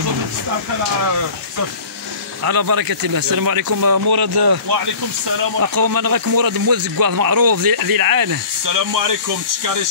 スタッフから。على بركة الله. السلام عليكم مراد وعليكم السلام أقوم أنا غاك مراد موز كواض معروف ذي العالم. السلام عليكم. تشكاريش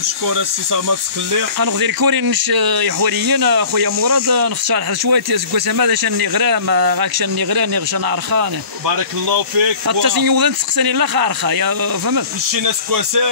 مشكورة السي صمد سكلي غنغدي الكوري نش يحوريين اخويا مراد نختار حد شوية. تيزكو ماذا شان نغرا ما غاك شان نغرا نغشان عرخان بارك الله فيك. حتى سيوذن تسقسني لا خارخة يا فهمت؟ شي ناس كواسا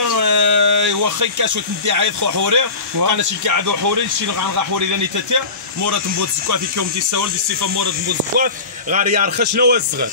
واخا كاسو تندي عايد خو حوري. أنا شي قاعد حوري شي غنغا حوري لاني تاتير مراد مبوت زكوا في كيوم دي السوال دي الصفه مراد مبوت زكوا غاري يارخ شنو الصغر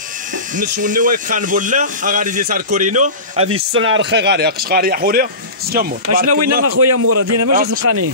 نشوني ويك خان بولا غادي دي سار كورينو هذه السنة رخي غاري اقش غاري حوري سكمو شنو وين اخويا مراد هنا ما جات نلقاني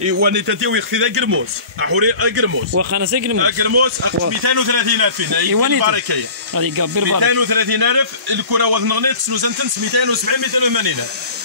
ايوا تاتي ويخفي ذا قرموس حوري قرموس واخا أنا ساكن قرموس 230 الف ايوا باركي هذه كبير بارك 230 ألف. الكرة وذنغنيت سنوزنتنس 270 280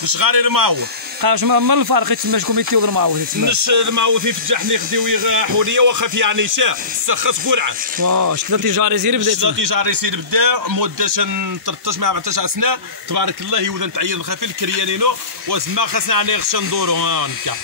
مش غاري المعوض. قاش ما الفرق تسمى شكون يتيوض معاود تسمى؟ نش المعوض في فجحني خديوي حورية واخا في يعني شاء سخص قرعة. واه شكون تجاري يسير بدا شكون تجاري يسير بدا. مدة 13 مع 14 سنه تبارك الله يوذن تعيد خفي الكريانينو وزما خاصنا يعني غش ندورو هكا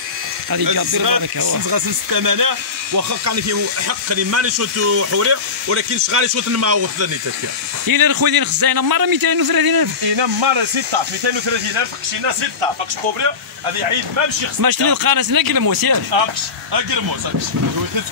هذه كبير بارك غاس نستمانه واخا كان فيه حق لي ماني شوت حوري ولكن شغال شوت المعوض ثاني تكيا إلى الخويدين خزينه مرة 230000 أنا مرة 6 230000 قشينا 6 فاكش كوبري هذه عيد ما مشي خصنا ما شتي القناص ناك الموسيال اكش اقرموس اكش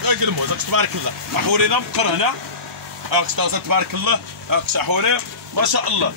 اقرموس اكش تبارك الله. حوري ذا مقر هنا. اكش تبارك الله. اكش حوري ما شاء الله.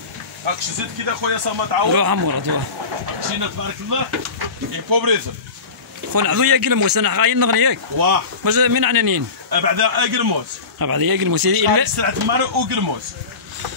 اكش زيد كذا خويا صمت عاود روح مراد روح قشينا تبارك الله. يبوبريزم خون عضو يا قلموس أنا غاين نغني ياك واه واش من عنانين بعد اقرموس بعد يا قلموس الا سرعه مار وقرموس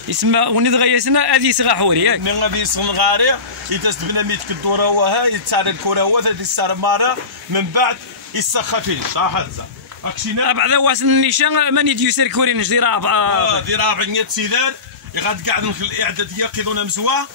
يسمى وني غيسنا هذه صغا حوري ياك من غادي يسون غاري يتس بنا ميت كدوره وها يتسار الكره هو هذه السار ماره من بعد يسخى فيه. صح هذا. اكشينا بعد واس النيشان ماني ديو سير كورين نجدي رابع آه دي رابع نيت سيدان يغاد قاعد في الاعداديه كيظن مزوا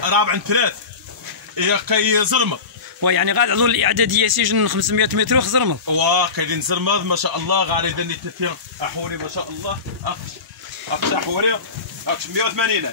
رابع ثلاث يا زرمه ويعني غاد عضو الإعدادية سجن 500 متر وخزرمه واه كاينين زرمه ما شاء الله. غادي دني تثير أحوري ما شاء الله. أقش أقش أحوري. أقش 180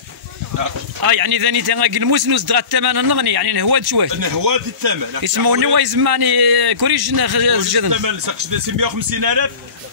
آه يعني ذاني تاع قلموس نوز الثمن النغني يعني نهواد شوي نهواد الثمن. يسموني ويزماني كوريج جدن الثمن سقش 150000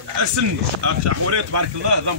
أسن. أحوري تبارك الله. ذا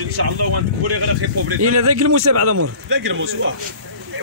إن شاء الله وغنكوري غير خيفو بريد إلى ذاك الموسى بعد امور ذاك الموسى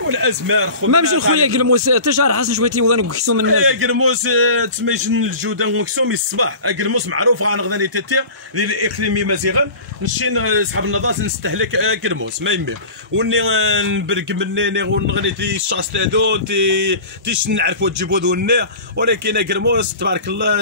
ولا ازمار خويا ما مشي خويا قرموس تشعر حسن شوية تيوضن كسوم الناس. يا قرموس تسميش الجوده وكسوم الصباح. قرموس معروف غنغني تيتيا للاقليمي مزيغا نمشي صحاب النظاف نستهلك قرموس ما يمي. وني نبرق مني ونغني تي الشاس تاذون تي تيش نعرفوا تجيبوا ذوني ولكن قرموس تبارك الله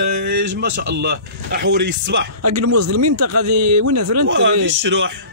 ما شاء الله أحوري الصباح. قرموس المنطقة هذه وين ثرنت الشروح.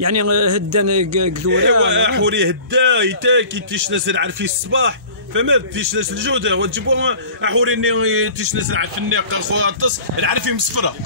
يعني هدان قدوره إيوا حوري هدا يتاكي تيش ناس عارفين الصباح. فهمت تيش ناس الجوده وتجيبوها حوري تيش ناس عارف الناقة خويا الطس العرفي مسفره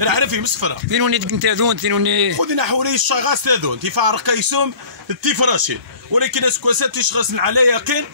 العرفي مسفره ثينوني تاذون ثينوني خذنا حوري الشغاس تاذون تفارق كيسوم تيفراشي ولكن اسكواسات تيشغسن على يقين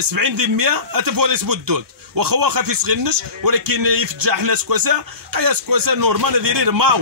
70 دي 100 اتفوريس بودود واخا واخا في صغيرنش ولكن يفجع حنا سكواسا ايا سكواسا نورمال ديري ماو.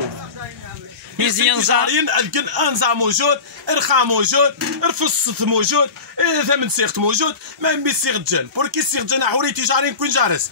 مزيان زارين الكن انزع موجود ارخاء موجود الفصت موجود إيه ثمن سيغت موجود ما يمي سيغ جان بوركي سيغ جان حوري تيجارين كوين جارس.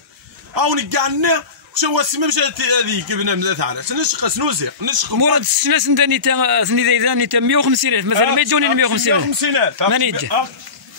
هاوني كاعنا شو السما مشى هذيك ابن تعرف نشق سنوزي؟ نشق مورد السناس نداني تا تا 150 ألف. مثلا ما يجوني 150 ألف. 150 ألف. ماني يجي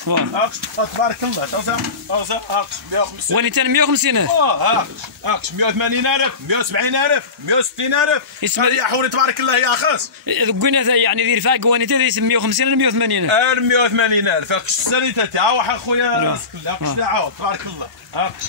تبارك الله. توزع توزع اقش 150 واني تاني 150 الف آه اقش 180 ألف 170 ألف 160 ألف. اسمع يا حوري تبارك الله يا خاص. قلنا يعني ذي رفاق واني تاني 150 الف 180 ألف 180 ألف. اقش السنة تاعي عاو أخويا اقش تعاود تبارك الله. اقش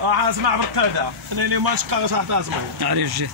آه اسمع بالقاعده خليني ما شقا صح تاسمع عريف جيت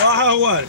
آه هو.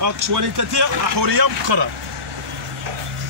هاك شوالي تاتي حوريه مقرة.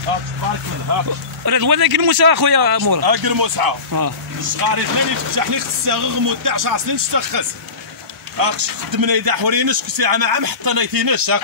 هاك بارك الله هاك. رضوان ذاك الموسى أخويا مورا. هاك الموسى. آه. صغاري ثاني فتح لي خصها غمو تاع 10 سنين تشتخص هاك خدمنا يدا حورينش كسي أنا عام حطينا يتيناش هاك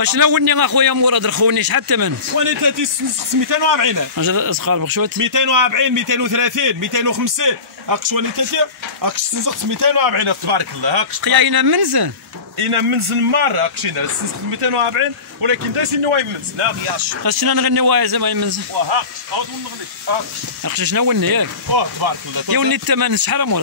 اشنو وني أخويا مراد رخوني شحال الثمن؟ وأنا تاتي 240 أجل أصغر بخشوت 240 230 250 هاك شوالي تاتي هاك تنزقت 240 تبارك الله هاك قياينا منزل إنا منزل كشينا نستخدم 240 ولكن دايس نواي منزل لا ياش خاصنا نغني وايا زعما يمنز وها أو نغني. هاك اخشى شنو وني؟ ياك آه تبارك الله يا الثمن شحال أمور؟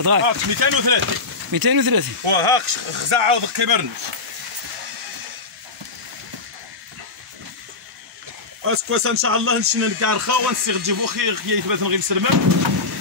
هاك 230 230 وهاك خزاع عاود كبرنا اسكواس إن شاء الله نشنا نكارخا ونسيغ تجيبو خي خي يثبت نغيب سلمان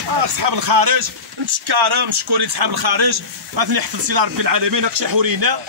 آه صحاب الخارج. نتشكارا مشكورين صحاب الخارج. غادي نحفظ سيدي ربي العالمين هاكشي حورينا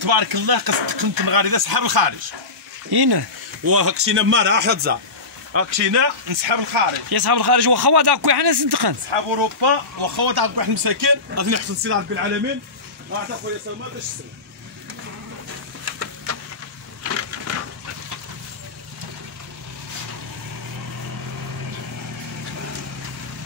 تبارك الله قصدك كنت نغاري صحاب الخارج. هنا وهاكشينا مارا حتزا هاكشينا نسحاب الخارج. يا صاحب الخارج واخا واد هاكا حنا صدقن صحاب أوروبا واخا وضع واحد مساكين. غادي نحفظ سيدي ربي العالمين. عطا خويا سلمان باش تسلم.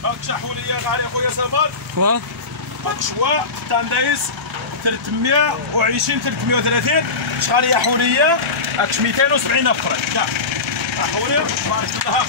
هاك شحولية غالي خويا سلمان وا. هاك شوا تاندايس. 320 330 شحال هي حوريه هاك 270 أفراد. كاع حوريه تبارك الله هاك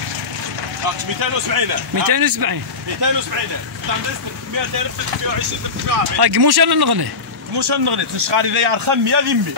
هاك 270 270 270 تاندايس 300 320 340 هاك موش أنا نغني. موش نغني. تنشغالي ذا يرخم 100 ذمي.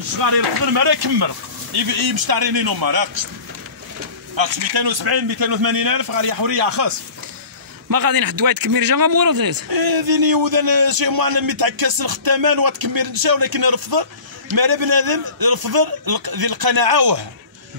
نشغالي القدر ما راه يكمل. يمش تعريني نمر. هاك هاك 270 280 ألف غاليه حوريه خاص. ما غادي نحد وايد كمير جا غمورد نيت ذيني وذن شي معنا متعكس الختمان وتكمير نشا ولكن رفض ما بنادم رفض ذي القناعة وها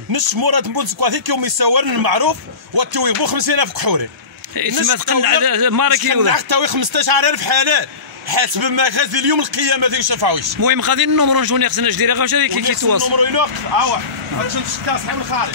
نش مراد مبوز كواثيك يوم يساور المعروف والتوي بو 50000 كحوري تسمى تقنع مارك يودا حتى 15000 حلال حسب ما غازي اليوم القيامة ذيك شفاويش المهم غادي النمرو نجوني خصنا جديرة غاش هذيك كي كيتواصل النمرو ينوق آه واحد هاكش نشكا صحاب الخارج.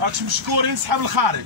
هاكش مشكورين صحاب الخارج.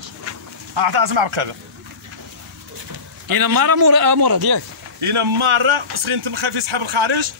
أعطى أسمع بكذا هنا مارا مورا مراد ياك هنا مرة صغير تنخى في صحاب الخارج.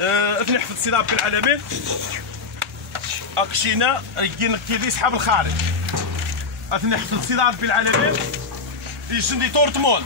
آه اثني حفظ سيدي ربي العالمين. أكشينا كين كيدي صحاب الخارج. اثني حفظ سيدي ربي العالمين. يجندي تورتموند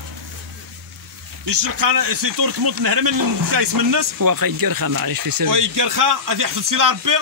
يجي القناة سي تورتموند نهر من كايس من الناس. واخا يقرخا معليش في سبيل ويقرخا غادي يحفظ سيدي ربي.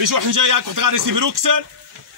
يجي واحد جاي ياكل غادي سي بروكسل.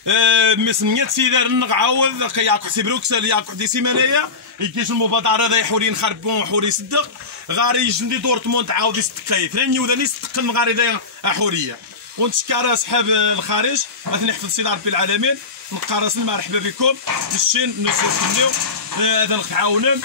آه، مس 100 سيدار نعاود ياكل سي بروكسل ياكل دي سيمانية. يجيش المبادرة ذا يحوري نخربون حوري يصدق غاري يجندي دورتموند عاود يستقاي ثاني وذا يستقل غاري ذا حورية. ونتشكر اصحاب الخارج؟ غادي نحفظ سيدي ربي العالمين نقارس مرحبا بكم. نشين نسوسنيو هذا نتعاونن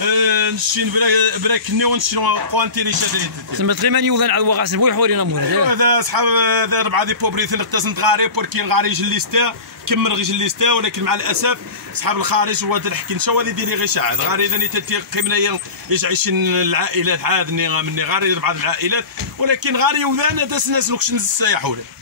نشين بلا بلا كنيو نشين قوانتيري شادري تسمى تغيمان يوذان عاد وغاسن بو يحورينا مورد ياك هذا اصحاب هذا ربعة دي بوبريث نقتصن غاري بوركين غاري يجي الليستا كمل غيش الليستا ولكن مع الأسف اصحاب الخارج هو الحكي. نشا هذه ديري غير شاعد غاري إذا تتي قيمنا إيش عايشين العائلات عادني مني غاري بعض العائلات ولكن غاري وذان هذا الناس لوكش نسيحوا يتسمى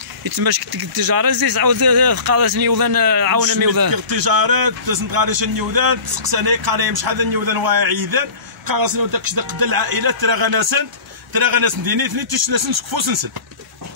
شكت التجاره زيز عاود قادسني يوذان عاونا ميوذان التجارات تسنت غاري شن يوذان تسقساني قال شحال نيوذان واعيذان قاصنا وداك قد العائلات ترى غناسنت ترى غناس ديني ثني تيش ناس نسكفو سنسن.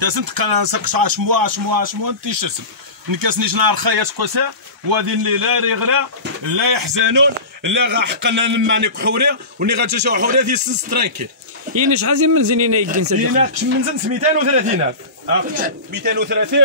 تاسنت قنا نسقش عاش موا عاش موا عاش موا تيش سن نكاسني جنار خايا سكوسا وهذه اللي لا رغلا لا يحزنون لا غا حقنا نماني كحوري وني غاتشا حوري ذي سنس ترانكيل يني شحال زين من زينين سدق هنا من زنت 230 230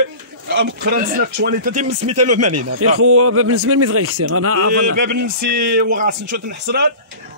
ام قرنت شواني تتي من 280 يا خو باب نسمر مي تغيكسي أنا إيه، عارفنا باب نسي وغاسن شوت نحصرات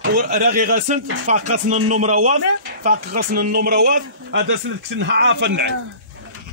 راغي غاسنت فاقسنا النمروات فاقسنا النمروات هذا سنت كسنها عافنا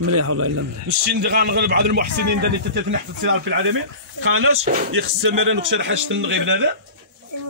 مليح والله الا مليح دي غنغلب بعض المحسنين داني نحفظ سيدي ربي العالمين قاناش يخص مرن وكشر حاجة النغيب هذا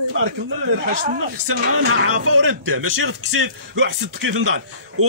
تبارك الله يرحشنا خصنا أنا عافا ورا ماشي غير تكسيت روح ست كيف نضال. و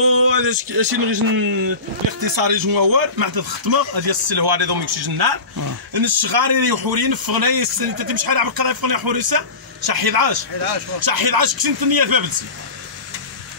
شي نغيش الاختصار يجوا وال مع الختمه هذه السلوه هذه دوم يكشي النار الشغاري يحورين في غناي السنة تتي شحال عم القرايه في غناي حوريسه شحال 11 شحال 11 كسين تنية في بابلسي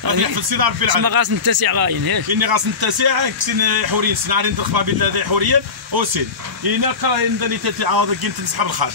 هذه يحفظ سيدي ربي العالمين. غاس نتسع غاين ياك إني غاس نتسع كسين حورين سنارين تخفى بالله حوريا وسين إنا قرا ندني تتي عاود كنت نسحب الخارج.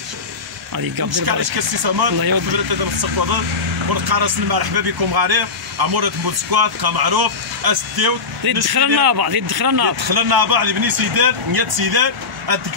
هذه مسكال قبل إيش كسي سمان الله يودي. فجرة هذا السقوط ونقارس مرحبا بكم غاري عمورة بوتسكوات كمعروف استيوت دخلنا بعض دخلنا. دخلنا بعض بني سيدان نيت سيدان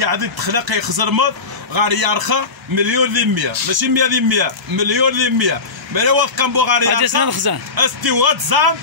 قاعد تخلق يخزر مض غاري يرخى مليون ذي مية. ماشي مية ذي مية مليون ذي مية. مالا واثق بو غاري الخزان. استيو غتزام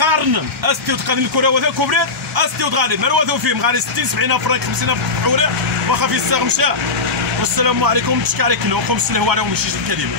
قارنم. استيو تقدم الكرة وذا كوبريت استيو غالي مالا واثق فيهم غالي 60 70 فرانك 50 حوري واخا في الساغ مشى. والسلام عليكم. تشكاري كلو خمس الهوارة ومشيش الكلمة.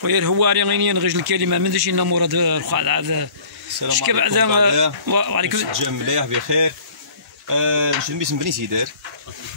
خويا الهواري غيني نغيج الكلمة. من داش لنا مراد عاد السلام شكي بعدا. وعليكم جا مليح بخير. آه، نشد ميسم بني سيدار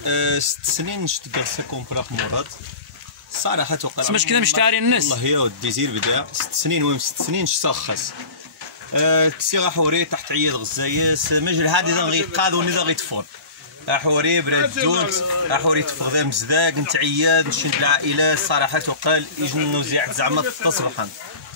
آه، ست سنين نشد كاسا كومبراخ مراد. صراحة توقع تسمى كذا مشتاري الناس. والله يا الديزير بدا. ست سنين وين ست سنين شسخص كسي حوري تحت عيد غزايس. مجل هادي ذا غيقاد وني ذا غيتفور أحوري براد دولت أحوري ذا مزداق نتعياد نشد العائلات صراحة توقال يجن نوزيع زعما تصبحا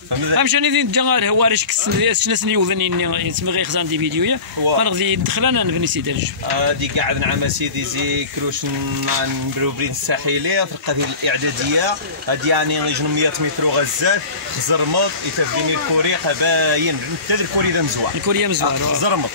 فهمت امشي ني جا الهواري شك السن شنا سن يوذني تسمى غير خزان دي فيديو وا. فنغدي دخل أنا نبني سيدرج دي قاعد نعم سيدي زي كروش نبروبرين الساحلية فرقة ديال الإعدادية. هادي يعني غيجنو 100 متر غزات خزرمط يتبديني الكوري باين حتى الكوري ذا مزوع الكوريا مزوار زرمط.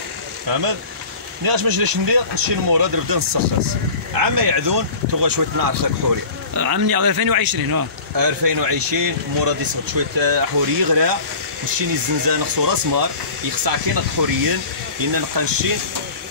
فهمت؟ ناش مش لاش ندير نمشي لموراد نبدا نسخص عام يعذون تبغى شوية نار خاك حوري. على 2020 آه 2020 مراد يصغد شوية حوري يغرى نشيني الزنزانه خصو راس مار. يخصع كاين حوريين. إنا نبقى نشين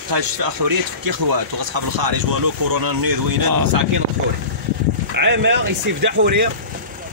قاش في حورية تفكي خوات وغصحاب الخارج والو كورونا نيد وين آه. نخصع كاين حوري. عاما يسيف دا حوري.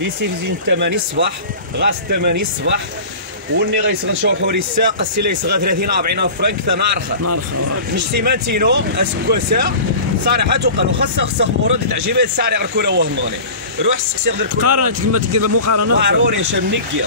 يسيف زين الثمانية الصباح. غاس الثمانية الصباح. وني غيسغن شو حوري الساق السي لا يسغى 30 40 فرنك ثنارخ نار مش سيمانتينو اسكوسا صراحة قالوا خاصة خاصة مراد العجيبة الساري غير كورة واه نغني روح سقسي غير كورة قارنة كلمة كذا مقارنة. وعروري شام نكيا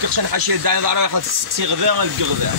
كيفاش نحاشي داعي خاص تسقسي غذا الكغذا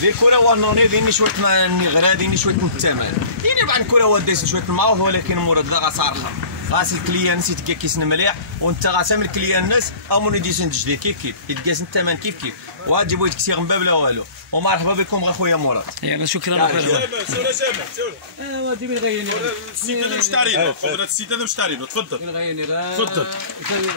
ذي الكورة واه نغني ديني شوية ما نغرا ديني شوية الثمن ديني بعد الكورة واه دايس شوية الماوث ولكن مراد ذا غصارخة غاس الكليان نسيت كيف كيسن مليح وانت غاسام الكليان الناس امون ديسن تجديد. كيف كيف؟ يتقاس الثمن كيف كيف؟ وغادي بغيت كسي غنباب لا والو ومرحبا بكم اخويا مراد يلا شكرا اخويا سولا سامع سولا ودي بالغيني السيد هذا مشتارينه خبرة السيد هذا مشتارينه تفضل. بالغيني تفضل.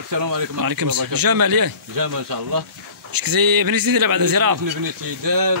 السلام عليكم. وعليكم السلام. جمال ياك جامع إن شاء الله. شك زي بني سيدي بعد زراعة؟ بني تيدال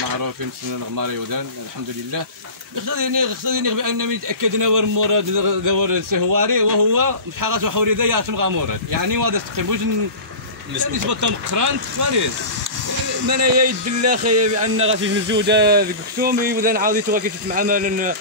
معروفين سنة نغماري ودان الحمد لله. خصني خصني بان من تاكدنا ور مراد دور السهواري وهو بحاجه وحوري ذا ياتم مراد يعني وهذا تقريبا. نسبة قران تخوانيز من يد بالله خي بأن غادي نزوجة كتومي وذا نعاود تو كيف معامل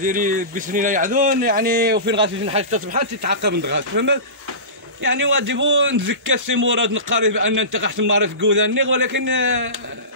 ديري بسنين يعذون يعني وفين غادي نحاج تصبحات تتعقب من فهمت؟ يعني واجبون نزكى السي مراد نقارن بأن أنت قحت مارس قوذاني ولكن آه،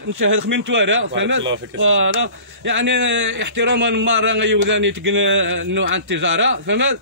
نشاهد من توارا فهمت. فوالا. يعني آه، احتراما مارا غيوذاني تقنا نوع التجاره فهمت؟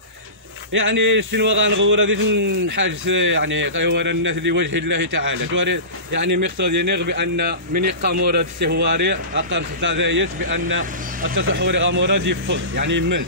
يعني شنو غنغور هذه نحاجز يعني غيور الناس لوجه الله تعالى. تواري يعني مقتضي نغ بأن من يقام مراد السهواري أقام ستازايت بأن التصحوري غمراد يفض يعني من.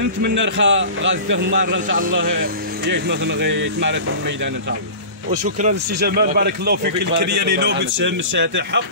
انت من نرخى غازته مرة إن شاء الله. ياك مثلا غيتمارس في الميدان ان شاء الله وشكرا للسي جمال بارك الله فيك الكريانينو الله بتشهد الشهاده حق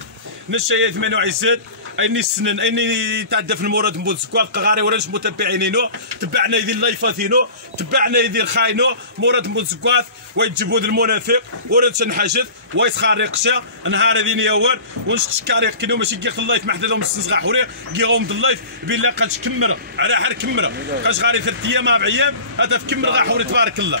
نشايا 28 ايني السنن ايني تعدى في المورد مبوت سكوات قغاري ولاش متابعينينو تبعنا يدير لايفاتينو تبعنا يدير خاينو مورد مبوت سكوات ويتجبود المنافق ورد شنحاجت ويسخار رقشا نهار ذي نيوان ونشكاري كنو ماشي كيخ اللايف ما حدا لهم سنسغا حوري كيغوم اللايف. بلا قالش كمر على حر كمر. قالش غاري ثلاث أيام أربع أيام هذا في كمر غا حوري تبارك الله.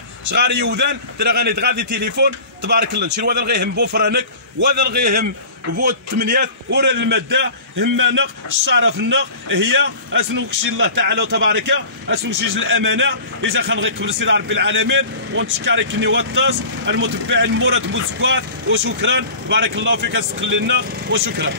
شغاري يوذان؟ ترى غاني تغادي تليفون تبارك الله. شنو هذا غيهم بوفرانك وهذا غيهم بو الثمانيات ورا المادة همانا الشرف النق هي. اسمو كشي الله تعالى وتبارك اسمو شي الأمانة. إذا كان غير كبر سيدي رب العالمين ونتشكاري كني وطاس المتبع المورد بوزكوات وشكرا. بارك الله فيك استقلنا وشكرا.